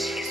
She is